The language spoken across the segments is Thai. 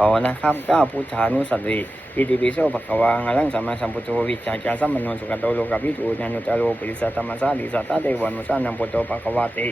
ต่อนะครับก้าพุทธานุสติอิติปิโสภควางัลังสัมมาสัมพุทโธวิจารสัมมโนสุขโตโลกาภิทูญานุตโรปิสัตตมัสสาลิสัตตะเทวานุสานัมพุทโธภควาติ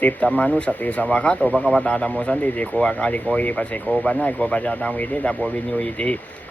สิบธรรมานุสติสวากาโตภควตาธรรมโมสันติติโกอาคาลิโกหิปัสสิโกปัญญโกปัจจตังวิทิตาโพวิญญูอิติ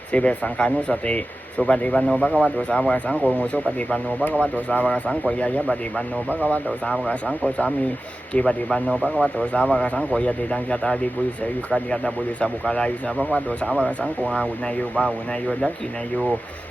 สิบเอ็ดสังขานุสติสุปฏิปันโนภควตุสาวกสังโฆสุปฏิปันโนภควตุสาวกสังโฆยายะปฏิปันโนภควตุสาวกสังโฆสามีกิปฏิปันโนภควโตสาวกสังโฆยติตังจตาริบุริสยุคันยตบุริสบุคลายิสภควโตสาวกสังโฆอาหุนายโยบาหุนายโยดักขินายโย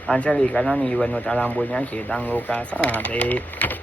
อัญชลิกานานิวนุตตรังบุญญาเขตังโลกาสหติ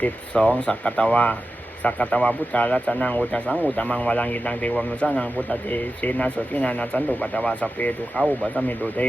สิบสองสักกตวาสักกตวาพุทธารัตนังอุตสังอุตมังวลังยิตังเทวมนุสานังพุทธเตเชนะสุตินานาสันตุปัตวาสเพตุเขาอุปสมิตุเต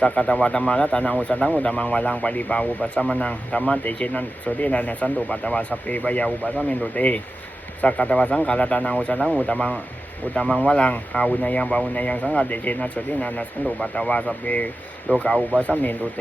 สักกตวาธรรมารัตนังอุสตังอุตมังวาลังปริปาอุปสัมนังธรรมะเตเชนันสุตินันสันตุปัตวาสพเพปยาอุปสัมมิตุเตสักกตวาสังขารตนังอุสตังอุตมังอุตมังวาลังอาวุนายังบาวุนายังสังฆเตเชนันสุตินันสันตุปัตวาสพเพโลกาอุปสัมมิตุเต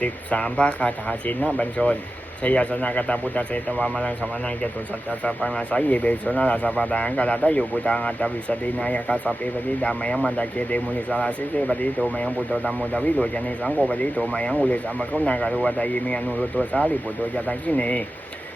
สิบสามพระคาถาชินนบัญชนชยสนากตาพุทธเสตวามาลังสมานังจตุสัจจะสัพพังอาศัยเยเบสุนาลาสัพพะตังกาลาตอยู่พุทธังอัตตวิสตินายกาสัพเพปฏิดามายังมันตะเกเดมุนิสาราสิเสปฏิโตมายังพุทโธธรรมโมทวิโรจเนสังโฆปฏิโตมายังอุเลสัมภคุณากาลุวัตยิเมอนุรุตโตสาลิปุตโตจตังคิเน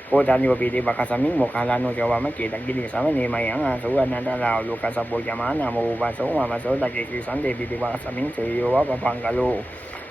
โคตันโยปิติบัคสมิงโมคาลานุจวามะเกตังกิริสามเนมายังอาสุอนันตลาวลูกัสสะโปยามานาโมอุบาโสมามาโสตะเกกิสันเตปิติบัคสมิงเสยโยวะปะพังกะโล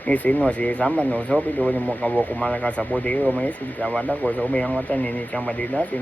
นิสินโนสีสัมปันโนโสปิโตนิโมกะโวกุมารกาสัพพุเทโอเมสิจาวันตะโกโสเมยังวัตเนนิจังปฏิดาสิง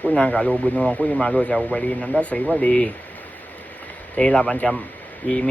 กุณากาโลบุญวงคุณิมาโลจาอุบาลีนันดาสีวลีเทลาปัญจมอีเม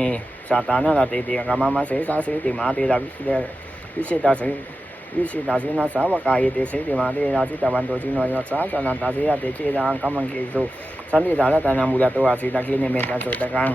สาตานาลาเตติกามามาเสสาเสติมาเตลาวิสิเดวิสิตาสิวิสิตาสินาสาวกายเตเสติมาเตลาทิตวันโตจิโนยสาสนันตาสิยาเตเจดังคัมมังเกสุสันติดาลตานามุลาตอาสิตาคิเนเมตันโสตะกัง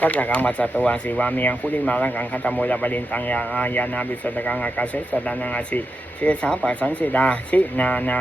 กัจจกังมัจจตวาสีวามียังคุลิมาลังกังคันตโมยาบดินตังยาอายานาบิสตกังอากาเสสดานังอาสิเชสาปัสันสิดาชินานา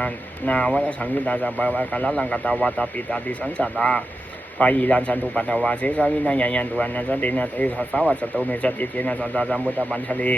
นาวัตสังยุตาจับาวากาลลังกตาวาตาปิตาติสันสตาปายีรันสันตุปัตวาเสสาวินายันยันตุอันนัสตินาเตสัสสาวัจโตเมสติเจนะสันตาจัมบุตตปัญชลี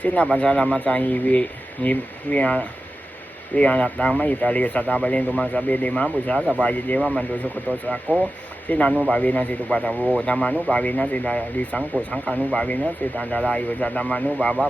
สินาปัญชลามาจายีวิยิวิอา วิอาลัตังไม่อิตาลีสัตาบาลินตุมังสเบดีมาบุษาสบายเยวามันตุสุขโตสะโกสินานุบาเวนะสิตุปัตตโวธรรมานุบาเวนะสิดาลิสังโฆสังขานุบาเวนะสิตันดาลายโยจะธรรมานุบาบะ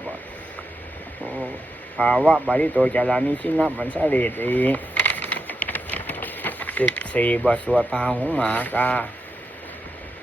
ภาวะบาลิโตจารามิชินะปัญสเลติสิบสี่บทสวดพาหงหมากา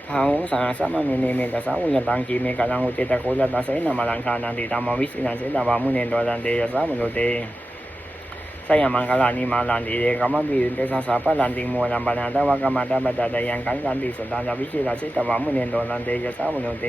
พาหงสาสมามิเนเมตสาวุญตังกีเมกาลังอุเตตะโกจัตตาเสนามาลังคานันติตามวิสินันเสดาวามุเนนโดรันเตยสามุโนเต สยามังคลานิมาลันติเดกามะบิรุนเตสาสาปะลันติมัวลัมปนาตะวะกามาตะบัตตะยังกันกันติสุตานวิชิตาสิตวามุเนนโดนันเตยะสามุโนเต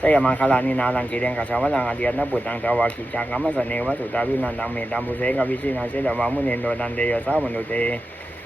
สยามังคลานินาลังกิเรงกัสสาวลังอเดียนบุตังตวากิจักามะสเนวะสุตาวินันตังเมตัมบุเสกวิชินาสิตวามุเนนโดนันเตยะสามุโนเต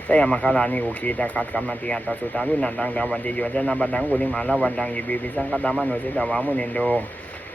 สยามังคลานิอุคีตะคัดกัมมติอันตสุตาวินันตังตวันติโยจนะบัตังกุลิมาลาวันตังยิบิปิสังกตามะโนสิตวามุเนนโด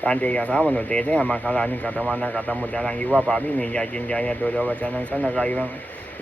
ตันเตยะสาวนุเตเตมังคลานิกัตมานะกัตมุตตะลังยุวะปาปินิยาจินยายะโดโดวจนังสันนกายัง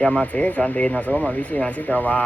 ยามาเสสันเตนะโสมวิสินันสิตวา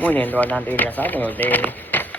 มุเนนตัวตันเตยะสาวนุเต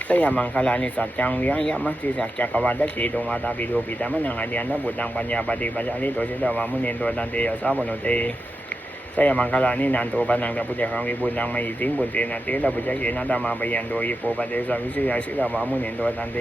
สยามังคลานิสัจจังวิยังยะมัสสิสัจจกวัตตะเกตุมาตาปิโดปิตามันังอเดียนะบุตังปัญญาปฏิปัญญาลิโตสิตวามุเนนตัวตันเตยะสาวนุเตสยามังคลานินันโตปนังตะปุจจังวิบุญังไม่สิงบุญเตนะเตระปุจจเกนะธรรมาปยันโดยโปปเตสวิสิยาสิตวามุเนนตัวตันเต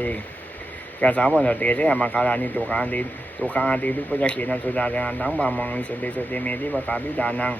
กสาวนดอยเตชะมังคาลานิตุกานิตุกานิทุกปัญญขีนสุดาจันทังบามังสติสติเมติปะตาพิดานัง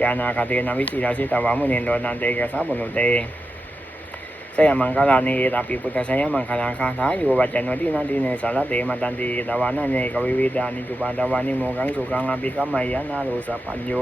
ยานาคาเตนาวิชิราสิตาวามุเนนโดนันเตกสาวนดอยเตสยมังคาลานิตาปิปุตสยมังคาลาคาถาอยู่วัจจโนที่นันติเนสารเตมาตันติตาวานันเนกวิวิดานิจุปาตาวานิโมกังสุกังอภิกรมมยานาลุสะพัญโย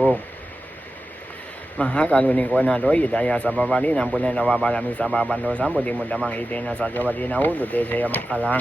รุณิโกนาโดยอิตายาสัพพะลินังปุเรนวาบาลามิสัพพะปันโตสัมปุติมุตตมังอิเตนะสัจจวัตินาอุตุเตเชยมังคลัง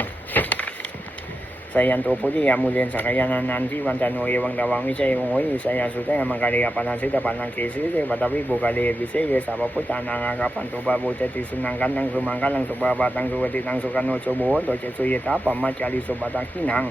สยันโตปุจิยามุเลนสักยานานันทิวันจันโนเอวังตวังวิเชยโหยสยาสุตยมังกาลียปานันสิตปันนังเกสิเสปัตวิบุกาเลวิเศยสัพพพุทธานังอากาปันโตบาบุเจติสุนังกันตังสุมังกัลังสุบาบาตังสุวติตังสุกันโนโชโบโตเจสุยตาปัมมาจาริสุบาตังขินัง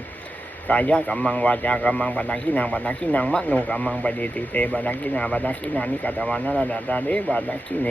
กายะกัมมังวาจากัมมังปัตตังขินังปัตตังขินังมโนกัมมังปฏิติเตปัตตังขินาปัตตังขินานิกัตวานาระดาตาเดปัตตังขิเน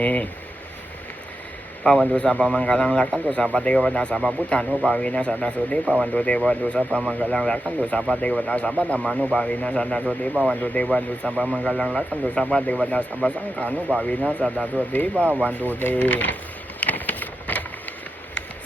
ภาวันตุสัพพมังคลังรักขันตุสัพพเทวตาสัพพพุทธานุภาเวนะสัตตสุติภาวันตุเทวันตุสัพพมังคลังรักขันตุสัพพเทวตาสัพพธรรมานุภาเวนะสัตตสุติภาวันตุเทวันตุสัพพมังคลังรักขันตุสัพพเทวตาสัพพสังฆานุภาเวนะสัตตสุติภาวันตุเต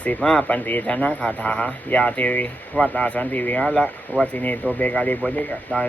สิบห้าปันติธนาคาถายาเทวิวัตตาสันติวิหาระวัชินีตัวเบกาลิปุจิกตา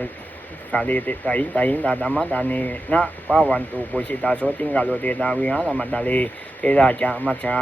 กาลิติตายิงตายิงตาธรรมตานีนะปาวันตุปุชิตาโสติงกาโลเตตาวิหารมัตตาลีเทราจามัชชา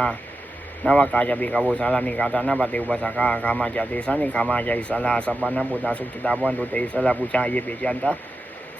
นวากาจะบิกาวุสารามิกาตานาปฏิอุปสกาคามาจติสันนิคามาจอิสลาสัพพนาบุตาสุขิตาวันตุเตอิสลาปุชาเยปิจันตะ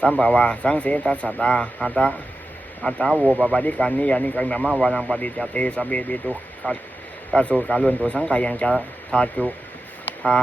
สัมภาวาสังเสตัสสตาหัตะอัตตาโวปปะดิการนิยานิกังธรรมวานังปฏิจเตสเบปิตุกั กสุกาลุนตุสังขายังจะทาจุทา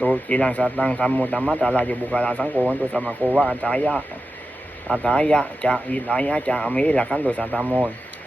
ตุจิลังสัตตังธรรมุตมะตาลาจุบุกาลาสังโฆวันตุสมะโกวะอัตายะอัตายะจะอิตายะจะอเมหิลักขันตุสัตตโม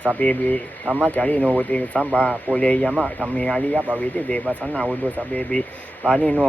สเปบิธรรมจาริโนวติสัมปะปุเรยมะธรรมีอาริยปวิติเดปสันนาวุตุสเปบิปานิโน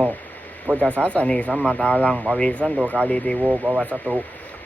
พุทธศาสนิสัมมาตาลังปวิสันโตกาลิเทโวปวัสสตุ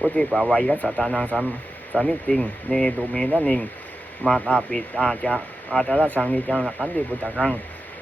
อุติปวายัสสตานังสัมสมิติงเนตุเมนะนิงมาตาปิตาจะ อาตระสังนิจังหลักขันติปุตตะกัง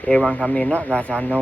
เอวังธรรมินะราชาโน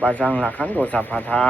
ปัสสังหลักขันตุสัพพทา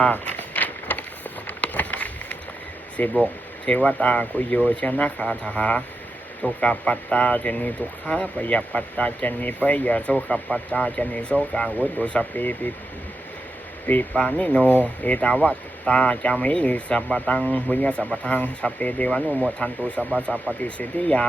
สิบกเทวตาคุโยชนะคาถาทุกขปัตตาจนิทุกขาปยปัตตาจนิปยโสขปัตตาจนิโสกาวุตุสพปีปิปิปานิโน เอตาวัตตาจามิสัพพตังบุญญาสัพพทังสัพเพเทวานุโมทันตุสัพพสัพปฏิสิทธิยา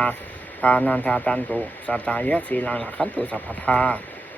ทานันทาตันตุสัตายะสีลังลักขันตุสัพพทา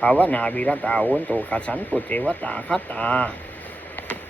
ภาวนาวิรตาวุนตุขัสันตุเทวตาคัตตา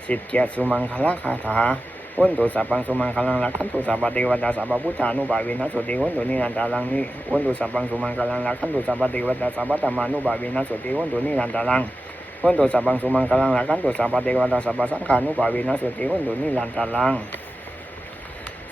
สิบเจ็ดสุมังคละคาถาวุนตุสัพพังสุมังคลังรักขันตุสัพพเทวตาสัพพพุทธานุภาเวนะสุติวุนตุนิรันตาลังนิวุนตุสัพพังสุมังคลังรักขันตุสัพพเทวตาสัพพธรรมานุภาเวนะสุติวุนตุนิรันตาลังวุนตุสัพพังสุมังคลังรักขันตุสัพพเทวตาสัพพสังฆานุภาเวนะสุติวุนตุนิรันตาลัง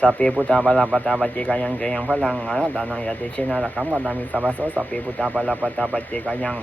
สัพเพพุทธาบาลาปตาปเจกายังเจยังพลังอาราตานังยติเชนะรักขังกัตามิสัพพโสสัพเพพุทธาบาลาปตาปเจกายัง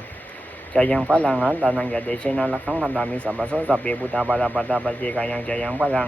จยังพลังอาราตานังยติเชนะรักังกัตามิสัพพโสสัพเพพุทธาบาลาปตาปเจกายังเจยังพลัง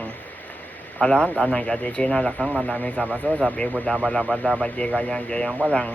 อรหันตานังจติเชนะลักังมันตามิสัพพโสสัพเพบุตตาบาลาปตาปเจกายังเจยังพลัง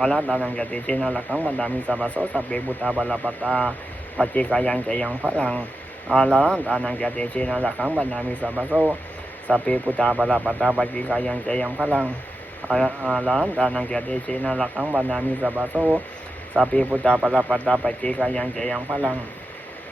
อรหันตานังจติเชนะลักังมันตามิสัพพโสสัพเพบุตตาบาลาปตาปเจกายังเจยังพลังอรหันตานังจติเชนะลักังมันตามิสัพพะโส สเพบุตาบาลาปตาปัจเจกายังเจยังพลังอรหันตานังเจติเชนะลักังมันามิสัพพะโสสัพเพบุตาบาลาปตาปัจเจกายังเจยังพลัง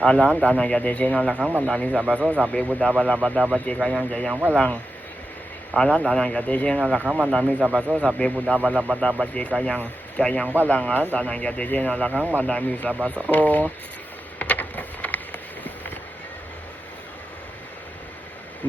อาลันตานังยาเดชนะลักังบันามิสัพพะโสสัพเพบุตาบาลาปตาปัจเจกายังใจยังพลังอาลันตานังยาเดชนะลักขังบันดามิสัพพะโสสัพเพบุตาบาลาปตาปจเจกายังจะยังพลังอาลันตานังยาเดชนะลักขังบันดามิสัพพะโส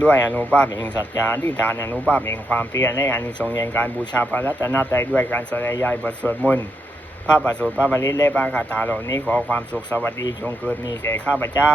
ด้วยอนุภาพแห่งสัจจาที่ฐานอนุภาพแห่งความเพียรและอานิสงส์แห่งการบูชาพระรัตนตรัยด้วยการแสดงยายบทสวดมนต์พระประสูติพระบริตและพระคาถาเหล่านี้ขอความสุขสวัสดีจงเกิดมีแก่ข้าพเจ้า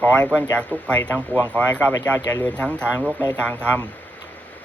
ขอให้พ้นจากทุกภัยทั้งปวง ขอให้ข้าพเจ้าเจริญทั้งทางโลกและทางธรรม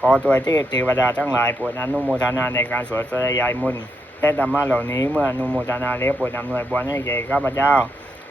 ขอตัวเทพเทวดาทั้งหลายโปรดอนุโมทนาในการสวดสยายมนต์และธรรมะเหล่านี้เมื่ออนุโมทนาแล้วโปรดอำนวยบรให้แก่ข้าพเจ้า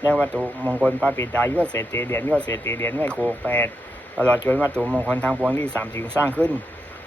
และวัตถุมงคลพระปิตายศเศรษฐีเหรียญยศเศรษฐีเหรียญไม่โคแปด ตลอดจนวัตถุมงคลทางปวงที่สามสิงสร้างขึ้น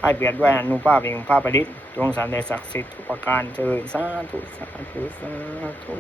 ให้เปรียบด้วยอนุภาพเองพระประดิษฐ์จงสำเร็จศักดิ์สิทธิ์ทุกประการเถิญสาธุสาธุสาธุ